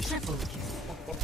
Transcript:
Triple kill.